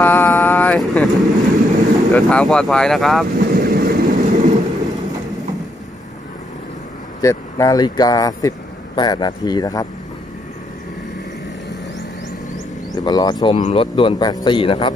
บาย เดินทางปลอดภัยนะครับเจ็ดนาฬิกาสิบแปดนาทีนะครับ เดี๋ยวมารอชมรถด่วนแปดสี่นะครับ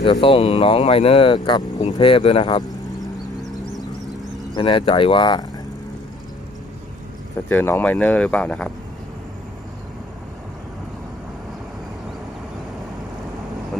เดี๋ยวส่งน้องไมเนอร์กลับกรุงเทพด้วยนะครับ ไม่แน่ใจว่า จะเจอน้องไมเนอร์หรือเปล่านะครับ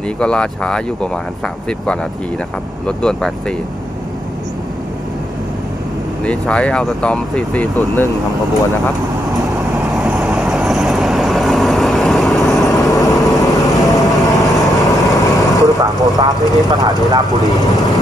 นนี้ก็ล่าช้าอยู่ประมาณ 30 กว่านาทีนะครับ รถด่วน 84 นี้ใช้เอาสตอม 4401ทำขบวนนะครับผู้โดยสารโปรดทราที่นี่สถานีราชบุรี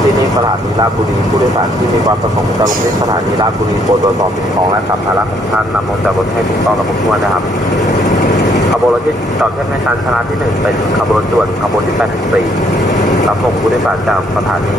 ที่นี่สถานีราชบุรีผู้โดยสารที่มีความประสงค์จะลงที่สถานีราชบุรีโปรดตรวจสอบสิ่งของและสัมภาระของท่านนำลงจากรถให้ถูกต้องและครบถ้วนนะครับ ขบวนรถที่จอดเทียบในชั้นชนะที่หนึ่งเป็นขบวนรถด่วนขบวนที่84รับส่งผู้โดยสารจากสถานี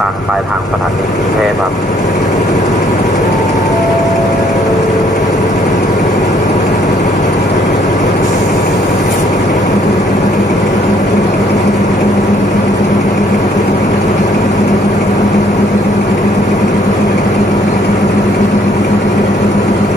ตางปลายทางสถานีกรุงเทพครับ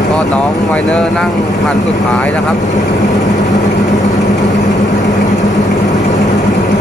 ก็น้องไมเนั่งคันสุดท้ายนะครับ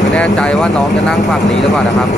ไม่แน่ใจว่าน้องจะนั่งฝั่งนี้หรือเปล่านะครับ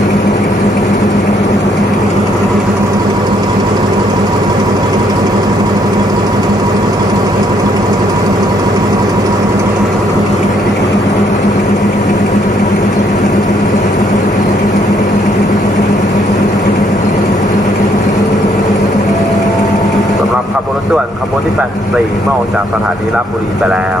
ถด่วนขบวนที่ 84เมื่อออกจากสถานีราชบุรีไปแล้ว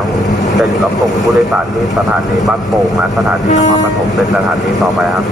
จะอยู่รับส่งผู้โดยสารที่สถานีบ้านโป่งและสถานีนครปฐมเป็นสถานีต่อไปครับ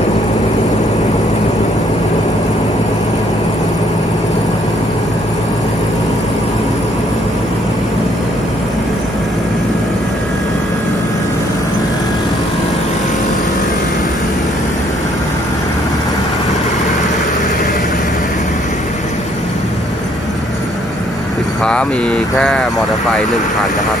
สินค้ามีแค่มอเตอร์ไซค์หนึ่งคันนะครับ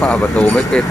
ฝ้าประตูไม่ปิด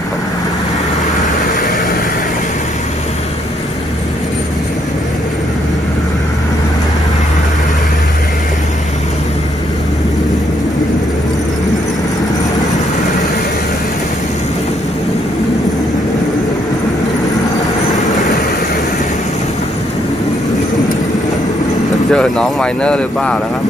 เจอน้องไมเนอร์หรือเปล่านะครับ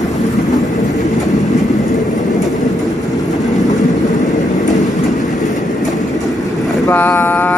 บายบา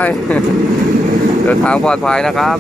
ยเดินทางปลอดภัยนะครับ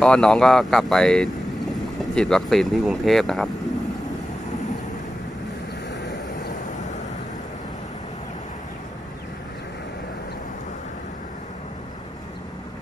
ก็น้องก็กลับไปฉีดวัคซีนที่กรุงเทพนะครับ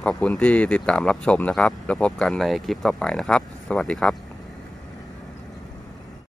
ขอบคุณที่ติดตามรับชมนะครับ แล้วพบกันในคลิปต่อไปนะครับ สวัสดีครับ